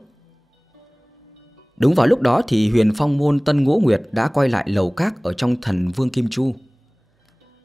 Đúng vào lúc đó thì huyền phong môn Tân Ngũ Nguyệt đã quay lại lầu các ở trong thần Vương Kim Chu.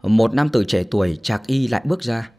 Một nam tử trẻ tuổi trạc y lại bước ra.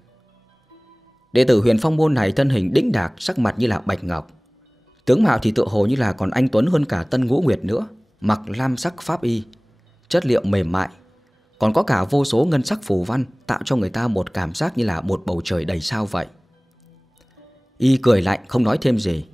Đệ tử huyền phong môn này thân hình đĩnh đạc sắc mặt như là bạch ngọc. Tướng mạo thì tựa hồ như là còn anh Tuấn hơn cả Tân Ngũ Nguyệt nữa, mặc lam sắc pháp y, chất liệu mềm mại, còn có cả vô số ngân sắc phù văn Tạo cho người ta một cảm giác như là một bầu trời đầy sao vậy. Y cười lạnh, không nói thêm gì.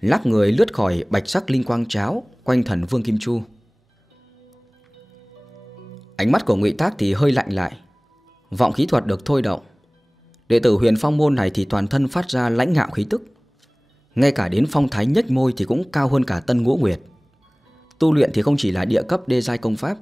Lắc người lướt khỏi bạch sắc linh quang cháo, Quanh thần Vương Kim Chu. Ánh mắt của ngụy Tác thì hơi lạnh lại. Vọng khí thuật được thôi động. Đệ tử huyền phong môn này thì toàn thân phát ra lãnh ngạo khí tức. Ngay cả đến phong thái nhếch môi thì cũng cao hơn cả tân ngũ nguyệt. Tu luyện thì không chỉ là địa cấp đê giai công pháp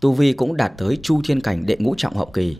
Tu Vi cũng đạt tới chu thiên cảnh đệ ngũ trọng hậu kỳ.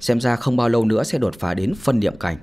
Xem ra không bao lâu nữa sẽ đột phá đến phân niệm cảnh.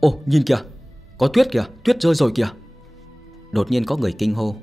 Ồ nhìn kìa, Có tuyết kìa, Tuyết rơi rồi kìa. Đột nhiên có người kinh hô.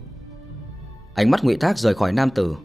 Ánh mắt ngụy Tác rời khỏi nam tử.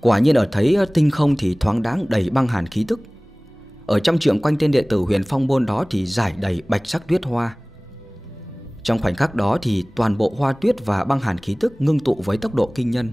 Quả nhiên ở thấy tinh không thì thoáng đáng đầy băng hàn khí tức. Ở trong trượng quanh tên đệ tử huyền phong môn đó thì giải đầy bạch sắc tuyết hoa. Trong khoảnh khắc đó thì toàn bộ hoa tuyết và băng hàn khí tức ngưng tụ với tốc độ kinh nhân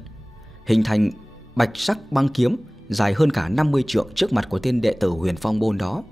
hình thành bạch sắc băng kiếm dài hơn cả 50 trượng trước mặt của tên đệ tử huyền phong bôn đó.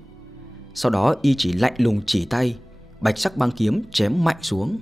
Sau đó y chỉ lạnh lùng chỉ tay, bạch sắc băng kiếm chém mạnh xuống.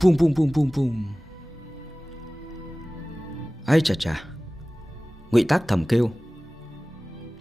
Vum vum vum vum vum. Ai chà chà. Ngụy Tác thầm kêu.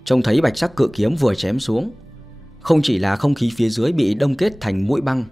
Trông thấy bạch sắc cự kiếm vừa chém xuống, không chỉ là không khí phía dưới bị đông kết thành mũi băng,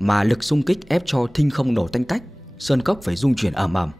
mà lực xung kích ép cho thinh không nổ tanh tách, sơn cốc phải rung chuyển ầm ầm.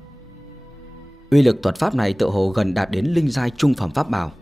Uy lực thuật pháp này tự hồ gần đạt đến linh giai trung phẩm pháp bảo.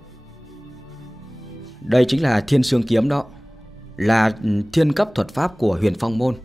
Đây chính là thiên sương kiếm đó, Là ừ, thiên cấp thuật pháp của huyền phong môn.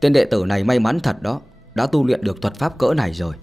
Tên đệ tử này may mắn thật đó, Đã tu luyện được thuật pháp cỡ này rồi.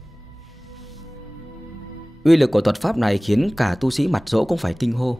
Uy lực của thuật pháp này khiến cả tu sĩ mặt rỗ cũng phải kinh hô.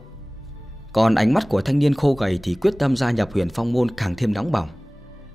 Còn ánh mắt của thanh niên khô gầy thì quyết tâm gia nhập huyền phong môn càng thêm nóng bỏng.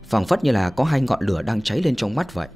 Phảng phất như là có hai ngọn lửa đang cháy lên trong mắt vậy.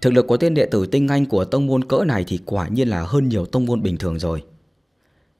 Thực lực của tên đệ tử tinh anh của tông môn cỡ này thì quả nhiên là hơn nhiều tông môn bình thường rồi.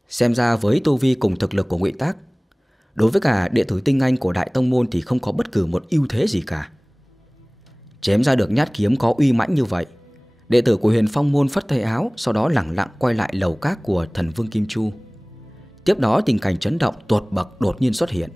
Xem ra với tu vi cùng thực lực của ngụy Tác, Đối với cả đệ tử tinh anh của đại tông môn thì không có bất cứ một ưu thế gì cả. Chém ra được nhát kiếm có uy mãnh như vậy, Đệ tử của huyền phong môn phất tay áo, Sau đó lẳng lặng quay lại lầu các của thần vương Kim Chu. Tiếp đó tình cảnh chấn động, tuột bậc đột nhiên xuất hiện.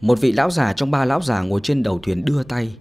Một vị lão già trong ba lão già ngồi trên đầu thuyền đưa tay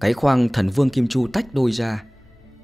cái khoang thần vương Kim Chu tách đôi ra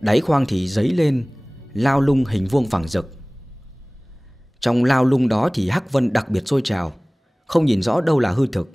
Đáy khoang thì giấy lên Lao lung hình vuông vàng rực Trong lao lung đó thì Hắc Vân đặc biệt sôi trào Không nhìn rõ đâu là hư thực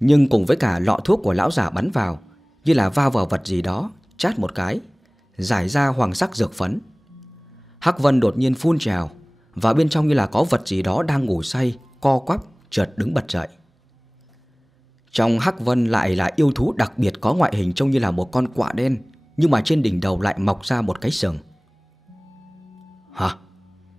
Nhưng cùng với cả lọ thuốc của lão già bắn vào Như là va vào vật gì đó chát một cái, giải ra hoàng sắc dược phấn. Hắc Vân đột nhiên phun trào, và bên trong như là có vật gì đó đang ngủ say, co quắp, chợt đứng bật dậy. Trong Hắc Vân lại là yêu thú đặc biệt có ngoại hình trông như là một con quạ đen, nhưng mà trên đỉnh đầu lại mọc ra một cái sừng. Hả?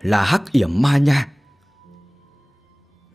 Là Hắc Yểm Ma nha.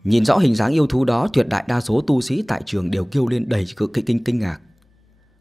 Nhìn rõ hình dáng yêu thú đó, tuyệt đại đa số tu sĩ tại trường đều kêu lên đầy cực kinh kinh kinh ngạc.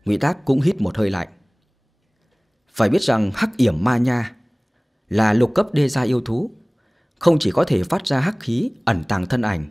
Ngụy Tác cũng hít một hơi lạnh. Phải biết rằng hắc yểm ma nha là lục cấp đê gia yêu thú, không chỉ có thể phát ra hắc khí ẩn tàng thân ảnh,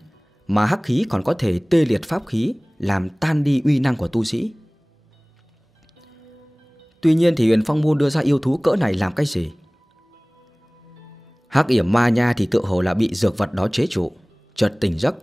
mà hắc khí còn có thể tê liệt pháp khí, làm tan đi uy năng của tu sĩ. Tuy nhiên thì Huyền Phong Môn đưa ra yêu thú cỡ này làm cái gì? Hắc yểm ma nha thì tự hồ là bị dược vật đó chế trụ, chợt tỉnh giấc.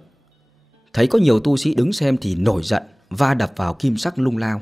Thấy có nhiều tu sĩ đứng xem thì nổi giận, va đập vào kim sắc lung lao.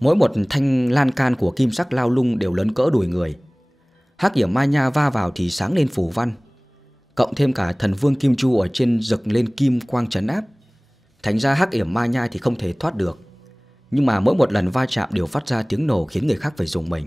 Mỗi một thanh lan can của kim sắc lao lung đều lớn cỡ đùi người Hắc hiểm ma nha va vào thì sáng lên phủ văn Cộng thêm cả thần vương kim chu ở trên rực lên kim quang trấn áp Thành ra hắc hiểm ma nha thì không thể thoát được Nhưng mà mỗi một lần va chạm đều phát ra tiếng nổ khiến người khác phải dùng mình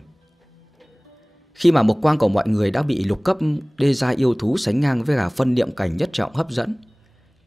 Khi mà một quang của mọi người đã bị lục cấp đê gia yêu thú sánh ngang với cả phân niệm cảnh nhất trọng hấp dẫn,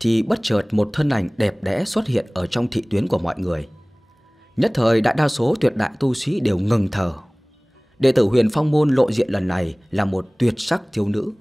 Thì bất chợt một thân ảnh đẹp đẽ xuất hiện ở trong thị tuyến của mọi người Nhất thời đại đa số tuyệt đại tu sĩ đều ngừng thở. Đệ tử huyền phong môn lộ diện lần này là một tuyệt sắc thiếu nữ.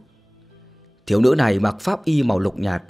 Thiếu nữ này mặc pháp y màu lục nhạt,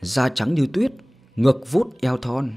da trắng như tuyết, ngực vút eo thon,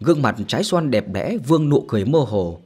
gương mặt trái xoan đẹp đẽ vương nụ cười mơ hồ.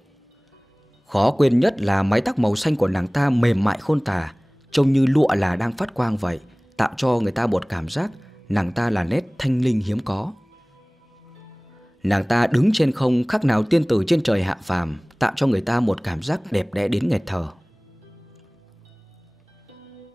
Khó quên nhất là mái tóc màu xanh của nàng ta mềm mại khôn tả, trông như lụa là đang phát quang vậy, tạo cho người ta một cảm giác nàng ta là nét thanh linh hiếm có. Nàng ta đứng trên không khác nào tiên tử trên trời hạ phàm Tạo cho người ta một cảm giác đẹp đẽ đến nghẹt thở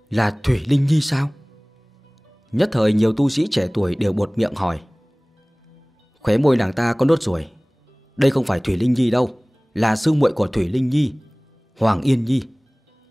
Là Thủy Linh Nhi sao? Nhất thời nhiều tu sĩ trẻ tuổi đều bột miệng hỏi Khóe môi nàng ta có nốt ruồi Đây không phải Thủy Linh Nhi đâu Là sư muội của Thủy Linh Nhi Hoàng Yên Nhi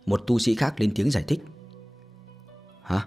Một tu sĩ khác lên tiếng giải thích Hả?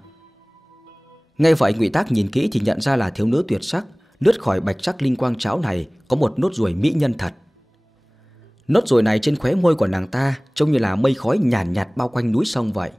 ngay vậy Ngụy Tác nhìn kỹ thì nhận ra là thiếu nữ tuyệt sắc lướt khỏi bạch sắc linh quang cháo này có một nốt ruồi mỹ nhân thật. Nốt ruồi này trên khóe môi của nàng ta trông như là mây khói nhàn nhạt, nhạt bao quanh núi sông vậy.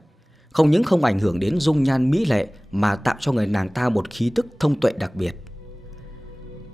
Không những không ảnh hưởng đến dung nhan mỹ lệ mà tạo cho người nàng ta một khí tức thông tuệ đặc biệt.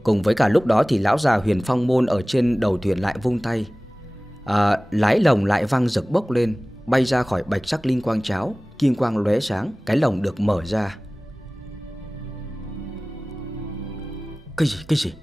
Cùng với cả lúc đó thì lão già huyền phong môn ở trên đầu thuyền lại vung tay. À, lái lồng lại văng rực bốc lên, bay ra khỏi bạch sắc linh quang cháo, kim quang lóe sáng, cái lồng được mở ra. Cái gì, cái gì?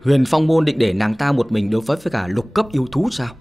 Huyền Phong Môn định để nàng ta một mình đối với với cả lục cấp yêu thú sao?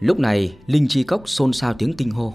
Lúc này, Linh Chi Cốc xôn xao tiếng kinh hô.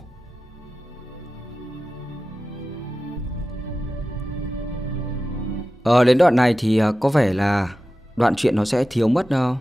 Ờ, đến đoạn này thì ờ, có vẻ là đoạn chuyện nó sẽ thiếu mất ờ,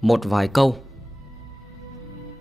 một vài câu.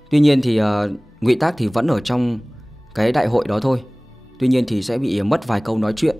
Tuy nhiên thì uh, Ngụy Tác thì vẫn ở trong cái đại hội đó thôi. Tuy nhiên thì sẽ bị mất vài câu nói chuyện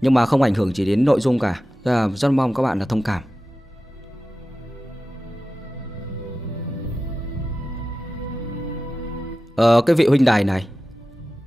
nhưng mà không ảnh hưởng chỉ đến nội dung cả là Rất mong các bạn là thông cảm Ờ cái vị huynh đài này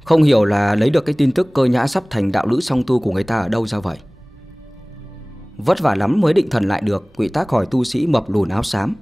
Không hiểu là lấy được cái tin tức cơ nhã sắp thành đạo lữ song tu của người ta ở đâu ra vậy Vất vả lắm mới định thần lại được, Quỷ tác hỏi tu sĩ mập lùn áo xám.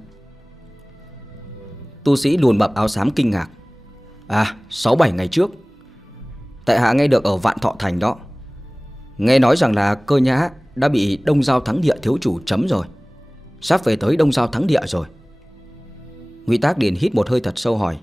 Tu sĩ lùn mập áo xám kinh ngạc. À 6-7 ngày trước, Tại hạ nghe được ở Vạn Thọ Thành đó. Nghe nói rằng là cơ nhã đã bị Đông Giao Thắng Địa thiếu chủ chấm rồi. Sắp về tới Đông Giao Thắng Địa rồi. Ngụy Tác Điền hít một hơi thật sâu hỏi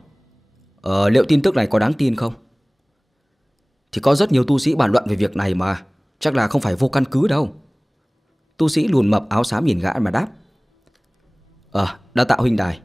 Ờ liệu tin tức này có đáng tin không? Thì có rất nhiều tu sĩ bàn luận về việc này mà, Chắc là không phải vô căn cứ đâu. Tu sĩ lùn mập áo xám nhìn gã mà đáp Ờ đã tạo huynh đài.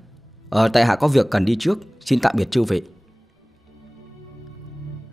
Ờ tại hạ có việc cần đi trước Xin tạm biệt chư vị.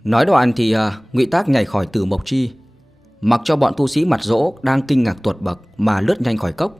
Nói đoạn thì uh, ngụy Tác nhảy khỏi tử mộc chi Mặc cho bọn tu sĩ mặt rỗ Đang kinh ngạc tuột bậc Mà lướt nhanh khỏi cốc.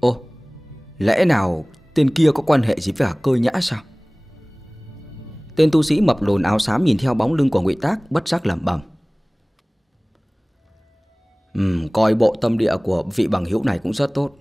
Ô Lẽ nào tên kia có quan hệ gì với cả cơ nhã sao? Tên tu sĩ mập lùn áo xám nhìn theo bóng lưng của ngụy Tác Bất giác lẩm bẩm. Ừ, coi bộ tâm địa của vị bằng hữu này cũng rất tốt.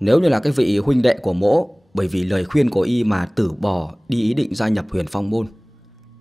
Nếu như là cái vị huynh đệ của mỗ Bởi vì lời khuyên của y mà tử bỏ đi ý định gia nhập huyền phong môn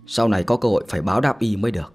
Sau này có cơ hội phải báo đáp y mới được.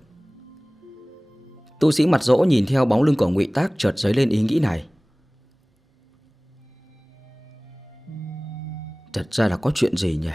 Tu sĩ mặt rỗ nhìn theo bóng lưng của ngụy Tác chợt dấy lên ý nghĩ này. Thật ra là có chuyện gì nhỉ?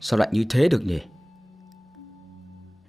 Sao lại như thế được nhỉ?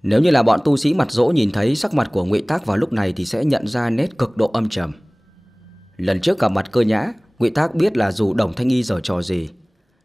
Nếu như là bọn tu sĩ mặt rỗ nhìn thấy sắc mặt của ngụy Tác vào lúc này Thì sẽ nhận ra nét cực độ âm trầm. Lần trước gặp mặt cơ nhã, ngụy Tác biết là dù đồng thanh nghi giở trò gì,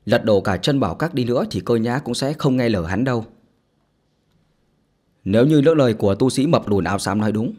Lật đổ cả chân bảo các đi nữa Thì cơ nhã cũng sẽ không nghe lời hắn đâu. Nếu như lỡ lời của tu sĩ mập lùn áo xám nói đúng,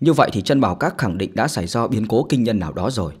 Như vậy thì chân bảo các khẳng định đã xảy ra biến cố kinh nhân nào đó rồi.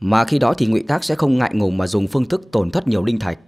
Mà khi đó thì ngụy Tác sẽ không ngại ngùng mà dùng phương thức tổn thất nhiều linh thạch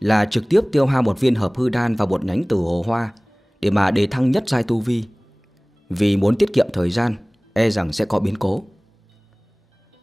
là trực tiếp tiêu hao một viên hợp hư đan và một nhánh tử hồ hoa để mà đề thăng nhất giai tu vi. Vì muốn tiết kiệm thời gian, e rằng sẽ có biến cố.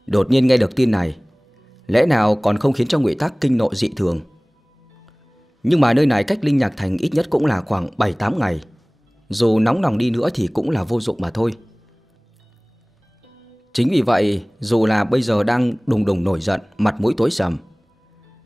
Đột nhiên nghe được tin này, lẽ nào còn không khiến cho Ngụy Tác kinh nộ dị thường. Nhưng mà nơi này cách Linh Nhạc Thành ít nhất cũng là khoảng 7-8 ngày. Dù nóng lòng đi nữa thì cũng là vô dụng mà thôi. Chính vì vậy, dù là bây giờ đang đùng đùng nổi giận, mặt mũi tối sầm,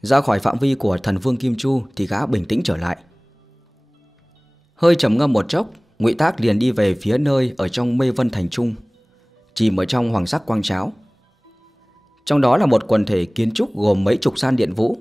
ra khỏi phạm vi của thần vương Kim Chu thì gã bình tĩnh trở lại. Hơi trầm ngâm một chốc, Ngụy Tác liền đi về phía nơi ở trong Mê Vân Thành Trung, chìm ở trong hoàng sắc quang cháo. Trong đó là một quần thể kiến trúc gồm mấy chục san điện vũ,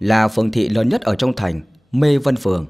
là phường thị lớn nhất ở trong thành, Mê Vân Phường.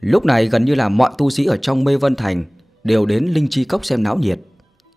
Lúc này gần như là mọi tu sĩ ở trong Mê Vân Thành đều đến Linh Chi Cốc xem náo nhiệt.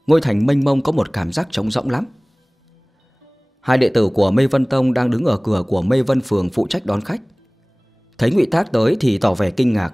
Ngôi thành mênh mông có một cảm giác trống rỗng lắm. Hai đệ tử của Mây Vân Tông đang đứng ở cửa của Mây Vân Phường phụ trách đón khách. Thấy Ngụy Tác tới thì tỏ vẻ kinh ngạc.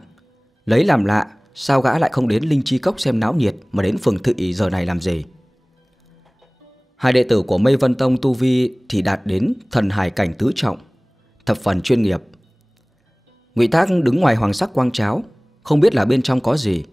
Lấy làm lạ, sao gã lại không đến Linh Chi Cốc xem náo nhiệt mà đến phường thị giờ này làm gì? Hai đệ tử của Mây Vân Tông Tu Vi thì đạt đến thần hải cảnh tứ trọng, thập phần chuyên nghiệp. Ngụy Tác đứng ngoài hoàng sắc quang cháo, không biết là bên trong có gì.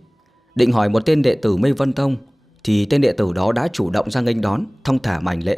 Định hỏi một tên đệ tử Mây Vân Tông thì tên đệ tử đó đã chủ động ra nghênh đón, thông thả mảnh lễ.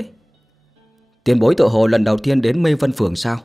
Tiền bối tự hồ lần đầu tiên đến mê vân phường sao?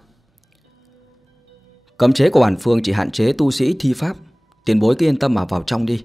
Cấm chế của bản phương chỉ hạn chế tu sĩ thi pháp. Tiền bối cứ yên tâm mà vào trong đi.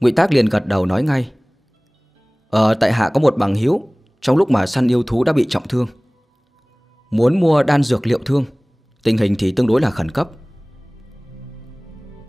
Ngụy Tác liền gật đầu nói ngay. Ờ tại hạ có một bằng hiếu Trong lúc mà săn yêu thú đã bị trọng thương. Muốn mua đan dược liệu thương. Tình hình thì tương đối là khẩn cấp.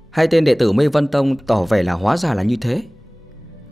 Hai tên đệ tử Mê Vân Tông tỏ vẻ là hóa ra là như thế.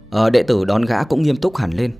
Ờ đệ tử đón gã cũng nghiêm túc hẳn lên.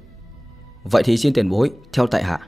Vậy thì xin tiền bối, theo tại hạ.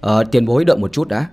Ờ tiền bối đợi một chút đã.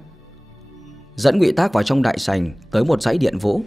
Dẫn ngụy Tác vào trong đại sành Tới một dãy điện vũ.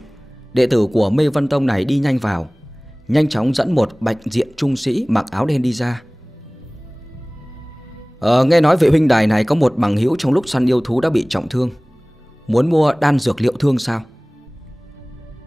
Đệ tử của Mê Vân Tông này đi nhanh vào, Nhanh chóng dẫn một bạch diện trung sĩ Mặc áo đen đi ra. Ờ nghe nói vị huynh đài này Có một bằng hữu trong lúc săn yêu thú đã bị trọng thương. Muốn mua đan dược liệu thương sao?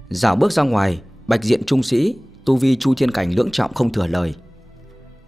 Dạo bước ra ngoài, Bạch diện trung sĩ, Tu vi chu thiên cảnh lưỡng trọng không thừa lời.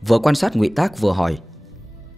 Vừa quan sát ngụy Tác vừa hỏi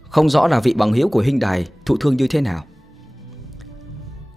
Không rõ là vị bằng hiếu của huynh đài Thụ thương như thế nào.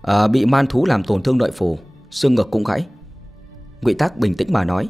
À, Bị man thú làm tổn thương nội phủ Xương ngực cũng gãy. Ngụy Tác bình tĩnh mà nói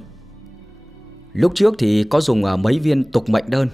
Lúc trước thì có dùng à, mấy viên tục mệnh đơn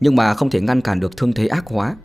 Nhưng mà không thể ngăn cản được thương thế ác hóa.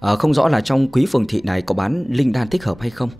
À, Không rõ là trong quý phường thị này có bán linh đan thích hợp hay không.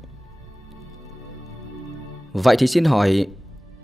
Vậy thì xin hỏi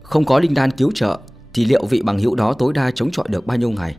Không có linh đan cứu trợ thì liệu vị bằng hữu đó tối đa chống chọi được bao nhiêu ngày?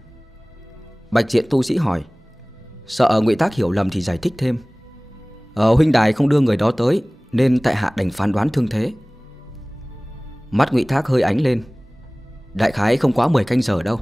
Bạch diện tu sĩ hỏi. Sợ ngụy Tác hiểu lầm thì giải thích thêm. Ờ huynh đài không đưa người đó tới, Nên tại hạ đành phán đoán thương thế. Mắt ngụy Thác hơi ánh lên. Đại khái không quá 10 canh giờ đâu.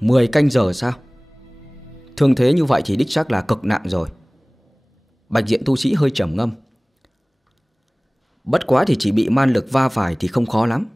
10 canh giờ sao? Thương thế như vậy thì đích chắc là cực nặng rồi. Bạch diện tu sĩ hơi trầm ngâm. Bất quá thì chỉ bị man lực va phải thì không khó lắm.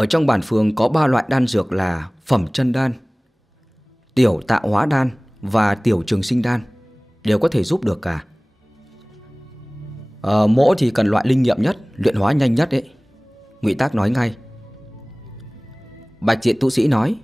Ở trong bản phường có ba loại đan dược là phẩm chân đan Tiểu tạo hóa đan và tiểu trường sinh đan Đều có thể giúp được cả Ờ, mỗ thì cần loại linh nghiệm nhất, luyện hóa nhanh nhất ấy. Ngụy Tác nói ngay. Bạch diện tu sĩ nói,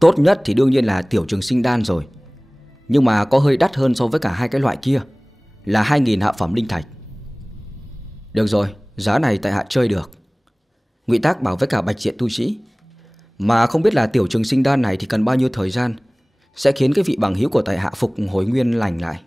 tốt nhất thì đương nhiên là tiểu trường sinh đan rồi. Nhưng mà có hơi đắt hơn so với cả hai cái loại kia, là 2.000 hạ phẩm linh thạch. Được rồi, giá này tại hạ chơi được. Ngụy Tác bảo với cả bạch diện tu sĩ. Mà không biết là tiểu trường sinh đan này thì cần bao nhiêu thời gian, sẽ khiến cái vị bằng hữu của tại hạ phục hồi nguyên lành lại.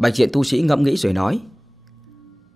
Bạch diện tu sĩ ngẫm nghĩ rồi nói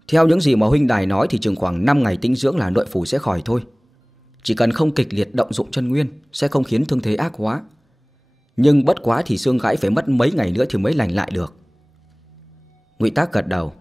Theo những gì mà huynh đài nói Thì chừng khoảng 5 ngày tĩnh dưỡng là nội phủ sẽ khỏi thôi Chỉ cần không kịch liệt động dụng chân nguyên Sẽ không khiến thương thế ác hóa Nhưng bất quá thì xương gãy phải mất mấy ngày nữa Thì mới lành lại được Ngụy Tác gật đầu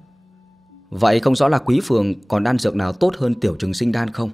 Vậy không rõ là quý phường còn đan dược nào tốt hơn tiểu trừng sinh đan không?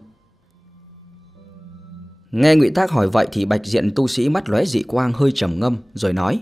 Nghe Ngụy Tác hỏi vậy thì bạch diện tu sĩ mắt lóe dị quang hơi trầm ngâm rồi nói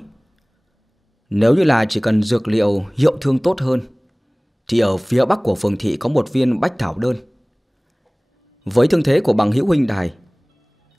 nếu như là chỉ cần dược liệu hiệu thương tốt hơn Thì ở phía bắc của phường thị có một viên bách thảo đơn. Với thương thế của bằng hữu huynh đài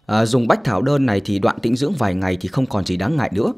à, Dùng bách thảo đơn này thì đoạn tĩnh dưỡng vài ngày thì không còn gì đáng ngại nữa.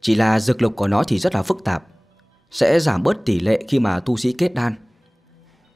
Chỉ là dược lực của nó thì rất là phức tạp. Sẽ giảm bớt tỷ lệ khi mà tu sĩ kết đan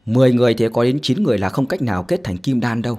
10 người thì có đến 9 người là không cách nào kết thành kim đan đâu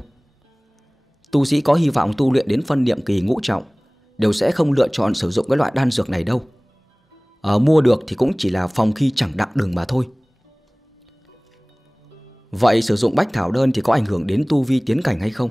Tu sĩ có hy vọng tu luyện đến phân niệm kỳ ngũ trọng Đều sẽ không lựa chọn sử dụng cái loại đan dược này đâu Ở mua được thì cũng chỉ là phòng khi chẳng đặng đường mà thôi. Vậy sử dụng bách thảo đơn thì có ảnh hưởng đến tu vi tiến cảnh hay không?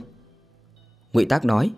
Ngụy Tác nói,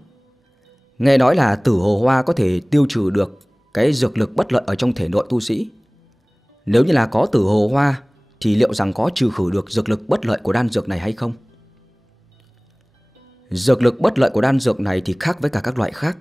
nghe nói là tử hồ hoa có thể tiêu trừ được cái dược lực bất lợi ở trong thể nội tu sĩ. Nếu như là có tử hồ hoa, thì liệu rằng có trừ khử được dược lực bất lợi của đan dược này hay không? Dược lực bất lợi của đan dược này thì khác với cả các loại khác.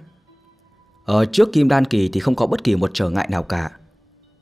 Ở trước kim đan kỳ thì không có bất kỳ một trở ngại nào cả.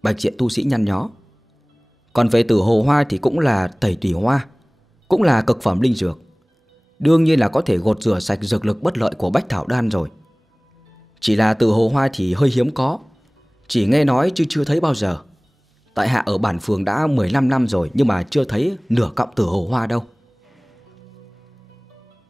Bạch diện tu sĩ nhăn nhó Còn về tử hồ hoa thì cũng là tẩy tùy hoa, Cũng là cực phẩm linh dược Đương nhiên là có thể gột rửa sạch dược lực bất lợi của bách thảo đan rồi Chỉ là tử hồ hoa thì hơi hiếm có Chỉ nghe nói chứ chưa thấy bao giờ Tại hạ ở bản phường đã 15 năm rồi Nhưng mà chưa thấy nửa cọng tử hồ hoa đâu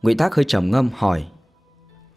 Ngụy Tác hơi trầm ngâm hỏi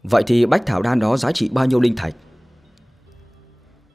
Vậy thì bách thảo đan đó giá trị bao nhiêu linh thạch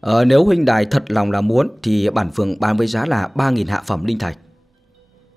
Ờ, nếu huynh đài thật lòng là muốn thì bản phường bán với giá là 3.000 hạ phẩm linh thạch.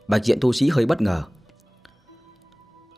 Bạch diện tu sĩ hơi bất ngờ.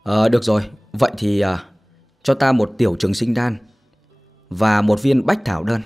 Ờ, được rồi, vậy thì à, cho ta một tiểu trường sinh đan và một viên bách thảo đơn.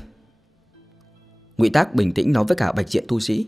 Ngụy Tác bình tĩnh nói với cả bạch diện tu sĩ.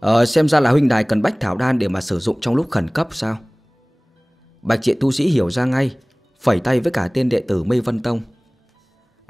Ờ, xem ra là huynh đài cần bách thảo đan để mà sử dụng trong lúc khẩn cấp sao? Bạch diện tu sĩ hiểu ra ngay, phẩy tay với cả tên đệ tử Mây Vân Tông.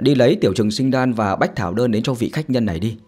Đi lấy tiểu trừng sinh đan và bách thảo đơn đến cho vị khách nhân này đi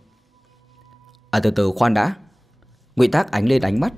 À từ từ khoan đã ngụy Tác ánh lên ánh mắt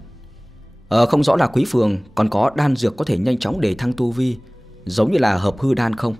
Ờ không rõ là quý phường còn có đan dược có thể nhanh chóng để thăng tu vi Giống như là hợp hư đan không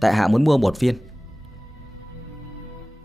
Tại hạ muốn mua một viên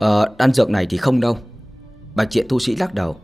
Ờ đan dược này thì không đâu. Bạch Triện tu sĩ lắc đầu.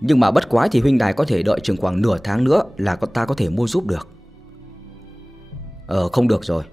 Nhưng mà bất quá thì huynh đài có thể đợi chừng khoảng nửa tháng nữa Là ta có thể mua giúp được. Ờ không được rồi.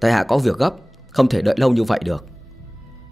Tài hạ có việc gấp, không thể đợi lâu như vậy được.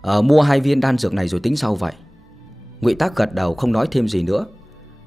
Ờ Mua hai viên đan dược này rồi tính sau vậy. Ngụy Tác gật đầu không nói thêm gì nữa.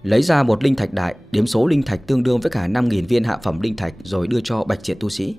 Lấy ra một linh thạch đại, Điểm số linh thạch tương đương với cả 5.000 viên hạ phẩm linh thạch Rồi đưa cho Bạch Triệt Tu Sĩ.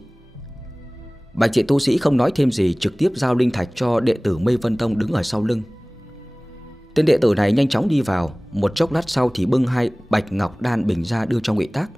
Bạch diện Tu Sĩ không nói thêm gì, Trực tiếp giao linh thạch cho đệ tử Mây Vân Tông đứng ở sau lưng. Tên đệ tử này nhanh chóng đi vào, Một chốc lát sau thì bưng hai bạch ngọc đan bình ra đưa cho Ngụy Tác.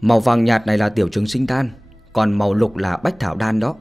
Màu vàng nhạt này là tiểu trứng sinh đan, còn màu lục là bách thảo đan đó.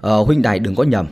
Ờ huynh đài đừng có nhầm.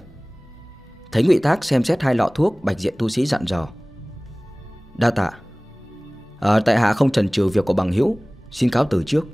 Thấy ngụy Tác xem xét hai lọ thuốc, Bạch diện tu sĩ dặn dò. Đa tạ. Ờ tại hạ không trần trừ việc của bằng hữu, Xin cáo từ trước.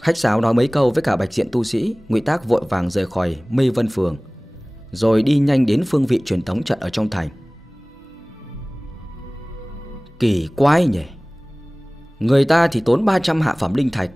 Khách sáo nói mấy câu với cả bạch diện tu sĩ, ngụy Tác vội vàng rời khỏi mê vân phường, Rồi đi nhanh đến phương vị truyền tống trận ở trong thành. Kỳ quái nhỉ. Người ta thì tốn 300 hạ phẩm linh thạch,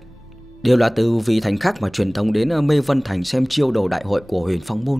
Đều là từ vị thành khác mà truyền thống đến ờ, Mê Vân Thành xem chiêu đầu đại hội của huyền phong môn.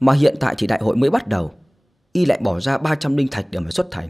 Mà hiện tại thì đại hội mới bắt đầu, Y lại bỏ ra 300 linh thạch để mà xuất thành.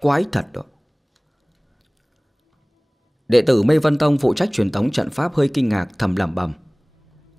Quái thật đó. Đệ tử Mây Vân Tông phụ trách truyền tống trận pháp hơi kinh ngạc, thầm lẩm bẩm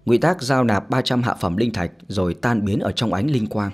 Ngụy Tác giao nạp 300 hạ phẩm linh thạch rồi tan biến ở trong ánh linh quang.